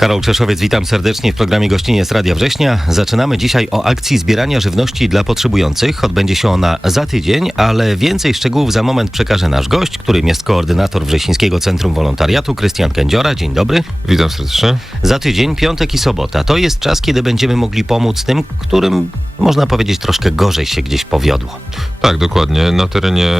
Karol Czeszowiec, witam serdecznie w programie Gościniec Radia Września. Zaczynamy dzisiaj o akcji zbierania żywności dla potrzebujących. Odbędzie się ona za tydzień, ale więcej szczegółów za moment przekaże nasz gość, którym jest koordynator Wrzesińskiego Centrum Wolontariatu, Krystian Kędziora. Dzień dobry. Witam serdecznie. Za tydzień, piątek i sobota. To jest czas, kiedy będziemy mogli pomóc tym, którym, można powiedzieć, troszkę gorzej się gdzieś powiodło. Tak, dokładnie. Na terenie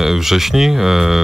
wrześni e,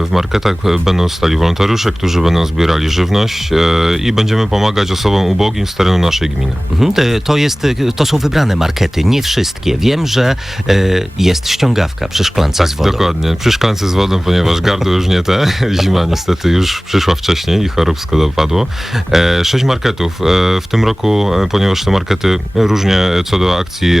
w marketach będą stali wolontariusze, którzy będą zbierali żywność e, i będziemy pomagać osobom ubogim z terenu naszej gminy. Mhm, to- jest, to są wybrane markety, nie wszystkie. Wiem, że e, jest ściągawka przy szklance z wodą. Tak, Dokładnie. Przy szklance z wodą, ponieważ gardło już nie te. Zima niestety już przyszła wcześniej i choróbsko dopadło. E, sześć marketów e, w tym roku, e, ponieważ te markety różnie co do akcji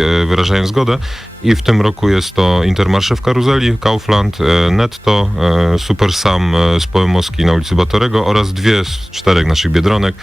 e, wyrażają zgodę. I w tym roku jest to Intermarsze w Karuzeli, Kaufland, e, Netto, e, Super Sam e, z Poemoski na ulicy Batorego oraz dwie z czterech naszych Biedronek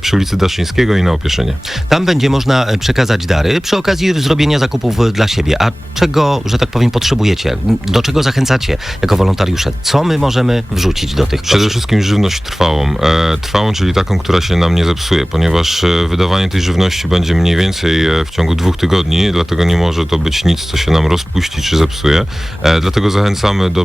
przy ulicy Daszyńskiego i na Opieszynie. Tam będzie można przekazać dary przy okazji zrobienia zakupów dla siebie. A czego, że tak powiem, potrzebujecie? Do czego zachęcacie jako wolontariusze? Co my możemy wrzucić do tych Przede wszystkim żywność trwałą. Trwałą, czyli taką, która się nam nie zepsuje, ponieważ wydawanie tej żywności będzie mniej więcej w ciągu dwóch tygodni, dlatego nie może to być nic, co się nam rozpuści czy zepsuje. E, dlatego zachęcamy do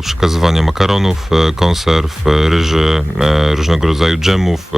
przekazywania makaronów, e, konserw, e, ryży, różnego rodzaju dżemów,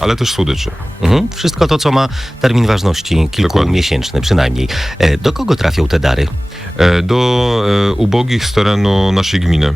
ale też słodyczy. Mhm. Wszystko to, co ma termin ważności kilkumiesięczny przynajmniej. Do kogo trafią te dary? Do ubogich z terenu naszej gminy.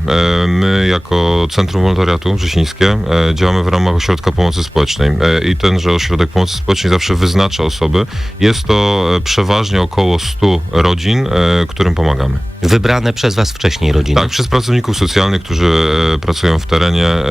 My jako Centrum Wolontariatu Wrzesińskie działamy w ramach Ośrodka Pomocy Społecznej i tenże Ośrodek Pomocy Społecznej zawsze wyznacza osoby. Jest to przeważnie około 100 rodzin, którym pomagamy. Wybrane przez was wcześniej rodziny. Tak, przez pracowników socjalnych, którzy e, pracują w terenie e,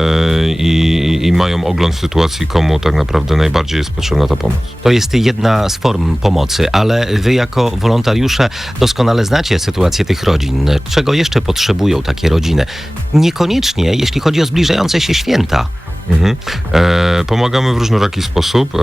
i, i mają ogląd sytuacji, komu tak naprawdę najbardziej jest potrzebna ta pomoc. To jest jedna z form pomocy, ale wy jako wolontariusze doskonale znacie sytuację tych rodzin. Czego jeszcze potrzebują takie rodziny? Niekoniecznie, jeśli chodzi o zbliżające się święta. Mhm. E, pomagamy w różnoraki sposób. E,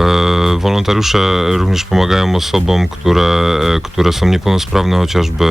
wolontariusze również pomagają osobom, które, e, które są niepełnosprawne chociażby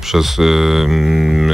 przez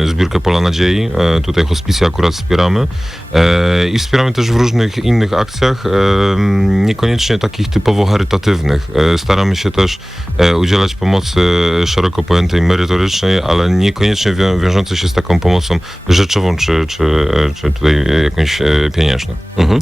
zbiórkę Pola Nadziei. E, tutaj hospicje akurat wspieramy. E, I wspieramy też w różnych innych akcjach, e, niekoniecznie takich typowo charytatywnych. Staramy się też udzielać pomocy szeroko pojętej merytorycznej, ale niekoniecznie wią- wiążącej się z taką pomocą rzeczową czy, czy, czy tutaj jakąś pieniężną. Mhm.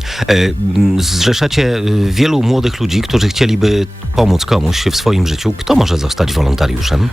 Zrzeszacie wielu młodych ludzi, którzy chcieliby pomóc komuś w swoim życiu. Kto może zostać wolontariuszem?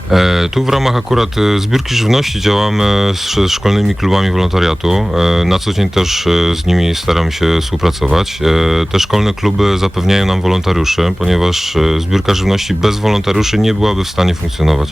Tu w ramach akurat e, zbiórki żywności działamy z, szkolnymi klubami wolontariatu. E, na co dzień też e, z nimi staramy się współpracować. E, te szkolne kluby zapewniają nam wolontariuszy, ponieważ zbiórka żywności bez wolontariuszy nie byłaby w stanie funkcjonować.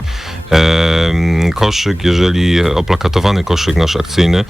Koszyk, jeżeli oplakatowany koszyk nasz akcyjny,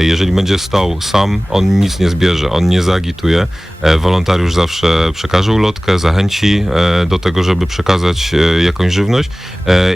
jeżeli będzie stał sam, on nic nie zbierze, on nie zaagituje. E, wolontariusz zawsze przekaże ulotkę, zachęci do tego, żeby przekazać jakąś żywność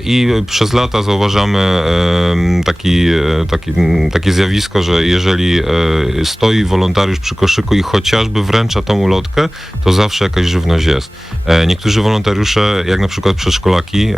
i przez lata zauważamy taki, e, taki, m, takie zjawisko, że jeżeli e, stoi wolontariusz przy koszyku i chociażby wręcza tą ulotkę, to zawsze jakaś żywność jest. E, Niektórzy wolontariusze, jak na przykład przedszkolaki,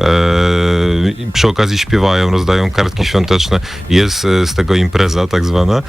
przy okazji śpiewają, rozdają kartki świąteczne, jest z tego impreza tak zwana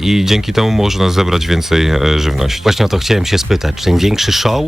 i dzięki temu można zebrać więcej żywności. Właśnie o to chciałem się spytać. Czy im większy show,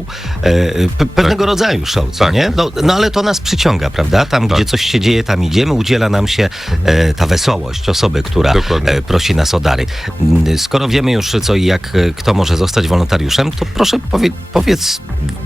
pe- pewnego rodzaju show, co Tak. nie? No, no ale to nas przyciąga, prawda? Tam, gdzie coś się dzieje, tam idziemy, udziela nam się e, ta wesołość osoby, która e, prosi nas o dary. Mm, Skoro wiemy już co i jak, e, kto może zostać wolontariuszem, to proszę powie, powiedz,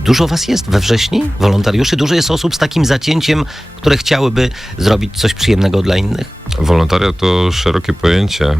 dużo was jest we wrześni, wolontariuszy? Dużo jest osób z takim zacięciem, które chciałyby zrobić coś przyjemnego dla innych? Wolontariat to szerokie pojęcie, e,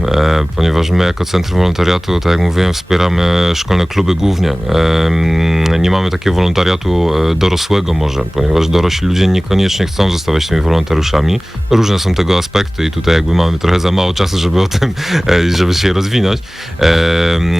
ponieważ my jako Centrum Wolontariatu, tak jak mówiłem, wspieramy szkolne kluby głównie. E, mm, nie mamy takiego wolontariatu e, dorosłego może, ponieważ dorośli ludzie niekoniecznie chcą zostawać tymi wolontariuszami. Różne są tego aspekty i tutaj jakby mamy trochę za mało czasu, żeby o tym, e, żeby się rozwinąć, e,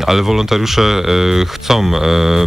ale wolontariusze e, chcą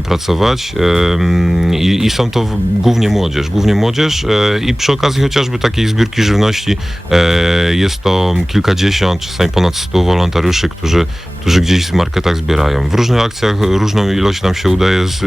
pracować mm, i, i są to głównie młodzież, głównie młodzież e, i przy okazji chociażby takiej zbiórki żywności e, jest to kilkadziesiąt, czasami ponad stu wolontariuszy, którzy, którzy gdzieś w marketach zbierają. W różnych akcjach różną ilość nam się udaje z,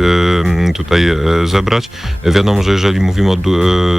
tutaj e, zebrać. Wiadomo, że jeżeli mówimy o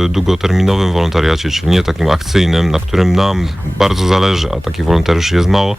długoterminowym wolontariacie, czyli nie takim akcyjnym, na którym nam bardzo zależy, a takich wolontariuszy jest mało,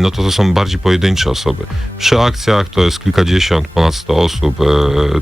no to to są bardziej pojedyncze osoby. Przy akcjach to jest kilkadziesiąt, ponad 100 osób,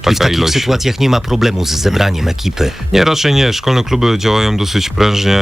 taka w takich ilość. sytuacjach nie ma problemu z zebraniem ekipy. Nie, raczej nie. Szkolne kluby działają dosyć prężnie.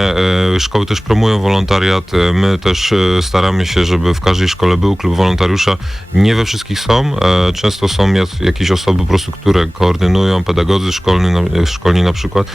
e, Szkoły też promują wolontariat. E, My też e, staramy się, żeby w każdej szkole był klub wolontariusza. Nie we wszystkich są. Często są jakieś osoby po prostu, które koordynują, pedagodzy szkolni, na- szkolni na przykład.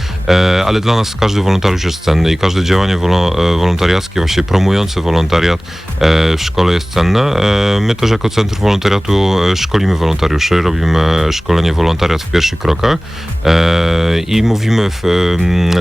Ale dla nas każdy wolontariusz jest cenny i każde działanie wolo- wolontariackie, właśnie promujące wolontariat w szkole jest cenne. My też jako Centrum Wolontariatu szkolimy wolontariuszy, robimy szkolenie wolontariat w pierwszych krokach e, i mówimy w,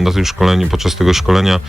na tym szkoleniu, podczas tego szkolenia,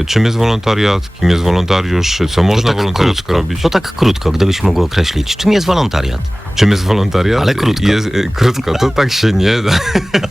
e, czym jest wolontariat, kim jest wolontariusz, co można tak wolontariacko krótko, robić. To tak krótko, gdybyś mógł określić. Czym jest wolontariat? Czym jest wolontariat? Ale krótko. Jest, e, krótko, to tak się nie da.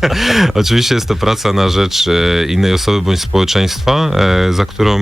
Oczywiście jest to praca na rzecz innej osoby bądź społeczeństwa, za którą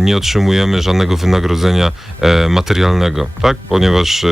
nie otrzymujemy żadnego wynagrodzenia materialnego, tak? Ponieważ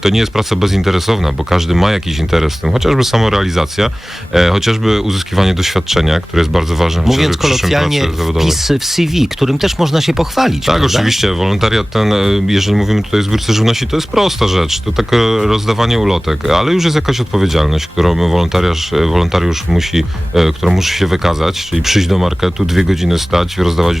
to nie jest praca bezinteresowna, bo każdy ma jakiś interes w tym, chociażby samorealizacja, e, chociażby uzyskiwanie doświadczenia, które jest bardzo ważne Mówiąc kolokwialnie, wpis w CV, którym też można się pochwalić. Tak, prawda? oczywiście. Wolontariat ten, e, jeżeli mówimy tutaj o zbiórce żywności, to jest prosta rzecz. To takie rozdawanie ulotek, ale już jest jakaś odpowiedzialność, którą wolontariusz, e, wolontariusz musi, e, którą musi się wykazać, czyli przyjść do marketu, dwie godziny stać rozdawać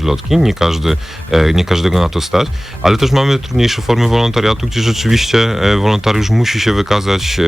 ulotki. Nie, każdy, e, nie każdego na to stać, ale też mamy trudniejsze formy wolontariatu, gdzie rzeczywiście e, wolontariusz musi się wykazać e,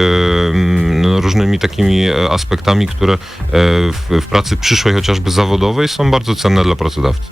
no, różnymi takimi e, aspektami, które e, w, w pracy przyszłej, chociażby zawodowej, są bardzo cenne dla pracodawcy.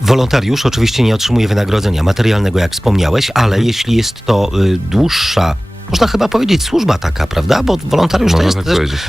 Wolontariusz oczywiście nie otrzymuje wynagrodzenia materialnego, jak wspomniałeś, ale Mhm. jeśli jest to y, dłuższa, można chyba powiedzieć służba taka, prawda? Bo wolontariusz to jest, tak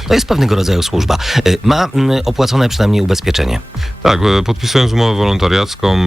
to jest pewnego rodzaju służba. Y, ma mm, opłacone przynajmniej ubezpieczenie. Tak, e, podpisując umowę wolontariacką,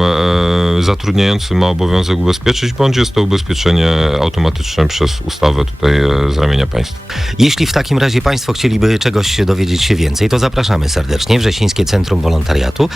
e, zatrudniający ma obowiązek ubezpieczyć, bądź jest to ubezpieczenie automatyczne przez ustawę tutaj e, z ramienia państwa. Jeśli w takim razie Państwo chcieliby czegoś dowiedzieć się więcej, to zapraszamy serdecznie Wrzesińskie Centrum Wolontariatu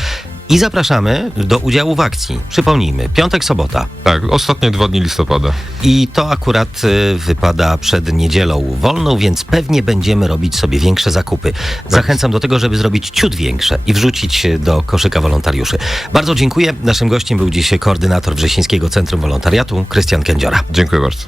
i zapraszamy do udziału w akcji. Przypomnijmy, piątek, sobota. Tak, ostatnie dwa dni listopada. I to akurat y, wypada przed niedzielą wolną, więc pewnie będziemy robić sobie większe zakupy. Zachęcam do tego, żeby zrobić ciut większe i wrzucić do koszyka wolontariuszy. Bardzo dziękuję. Naszym gościem był dzisiaj koordynator Wrzesińskiego Centrum Wolontariatu, Krystian Kędziora. Dziękuję bardzo.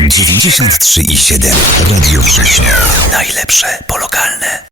93,7 Radio Września. Najlepsze po lokalne.